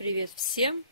Привет всем!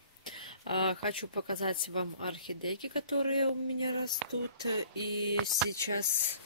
А, хочу показать вам орхидейки, которые у меня растут. И сейчас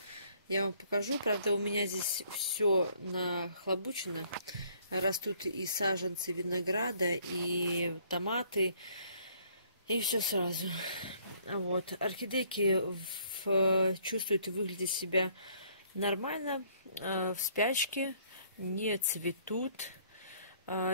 я вам покажу. Правда, у меня здесь все нахлобучено. Растут и саженцы винограда, и томаты, и все сразу. Вот. Орхидейки в, чувствуют и выглядят себя нормально, а, в спячке, не цветут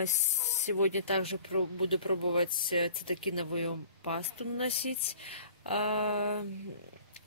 сегодня также буду пробовать э, цитокиновую пасту наносить. А,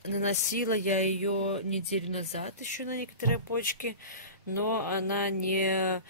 наносила я ее неделю назад еще на некоторые почки, но она не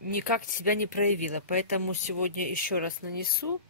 никак себя не проявила. Поэтому сегодня еще раз нанесу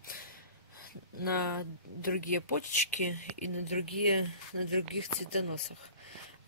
на другие почечки и на другие на других цветоносах.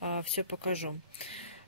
А, все покажу.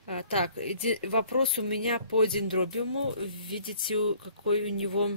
А, так, вопрос у меня по дендробиуму. Видите, какой у него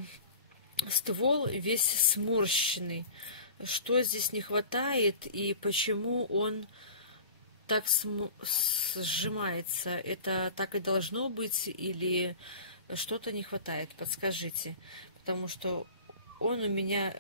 ствол весь сморщенный. Что здесь не хватает и почему он так сжимается? Это так и должно быть или что-то не хватает? Подскажите. Потому что он у меня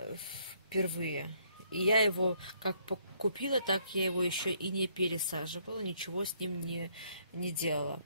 впервые. И я его как купила, так я его еще и не пересаживала, ничего с ним не, не делала.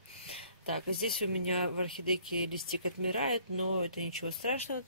Так, а здесь у меня в орхидейке листик отмирает, но это ничего страшного.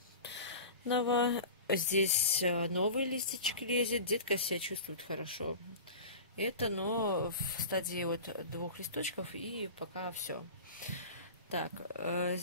Здесь э, новый листичек лезет, детка себя чувствует хорошо. Это, но в стадии вот двух листочков и пока все. Так, э,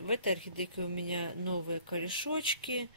в этой орхидейке у меня новые корешочки.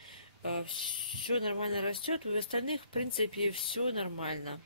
Э, все нормально растет, у остальных, в принципе, все нормально.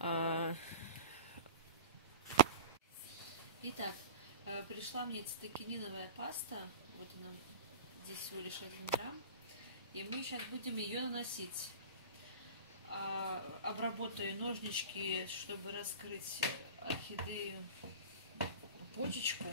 А, итак, э, пришла мне цитокининовая паста, вот она, здесь всего лишь 1 грамм, и мы сейчас будем ее наносить. А, обработаю ножнички, чтобы раскрыть орхидею почечку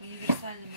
универсальным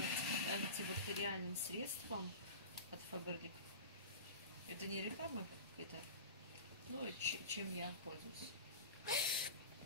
антибактериальным средством – от Фаберлик. Это не реклама, это ну, чем я пользуюсь.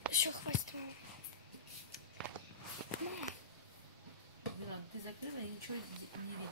Еще хвостом. Милан, ты закрыла и ничего не видно.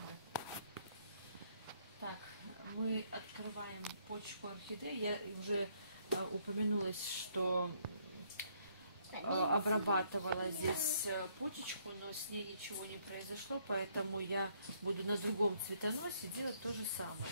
Так, мы открываем почку орхидеи. Я уже э, упомянулась, что обрабатывала здесь э, почечку, но с ней ничего не произошло, поэтому я буду на другом цветоносе делать то же самое.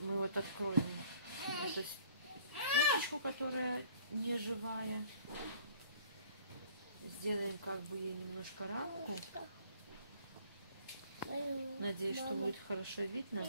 Мы вот откроем эту почечку, которая не живая. Сделаем как бы ей немножко рамку. Надеюсь, что будет хорошо видно.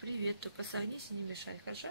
Привет, только согнись и не мешай, хорошо?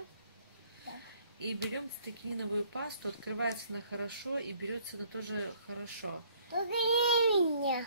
И берем стекиновую пасту, открывается она хорошо и берется она тоже хорошо. Только не меня.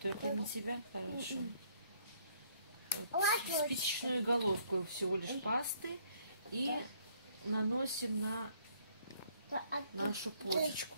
Только не тебя? Хорошо. спичечную головку всего лишь пасты и наносим на нашу почечку.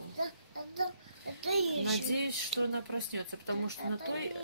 Надеюсь, что она проснется, потому что на той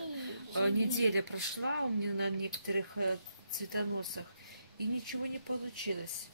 э, неделе прошла у меня на некоторых э, цветоносах, и ничего не получилось.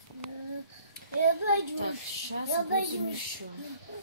Я боюсь. Так, сейчас я будем еще.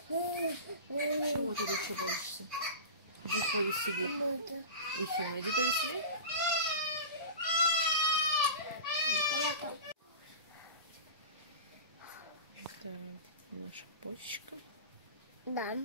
Чего ты еще боишься? Иди повеселее. Еще, иди повеселее. Это наша почечка. Да.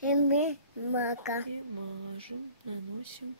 И мы мака. И мажем, наносим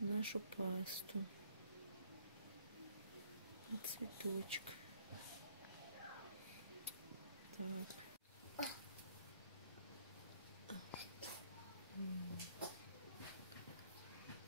нашу пасту цветочек.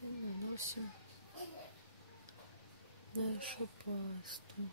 Наносим нашу пасту.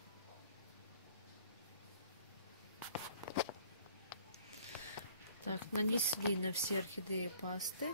Так, нанесли на все орхидеи пасты.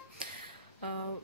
А,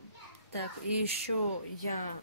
так, и еще я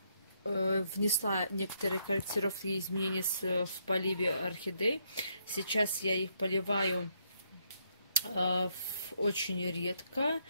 внесла некоторые корректировки и изменения в поливе орхидей. Сейчас я их поливаю э, очень редко.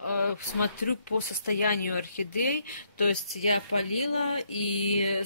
Э, смотрю по состоянию орхидей, то есть я полила, и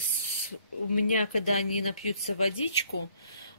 у меня, когда они напьются водичку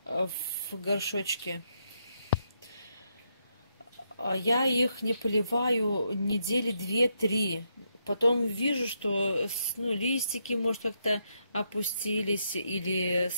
в горшочке, я их не поливаю недели две-три. Потом вижу, что ну, листики, может, как-то опустились, или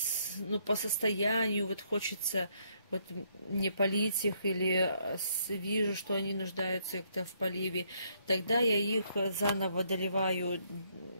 ну, по состоянию вот хочется вот мне полить их, или с- вижу, что они нуждаются как-то в поливе. Тогда я их заново доливаю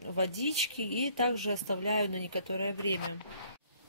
водички и также оставляю на некоторое время.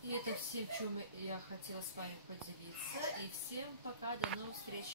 И это все, чем я хотела с вами поделиться. И всем пока, до новых встреч.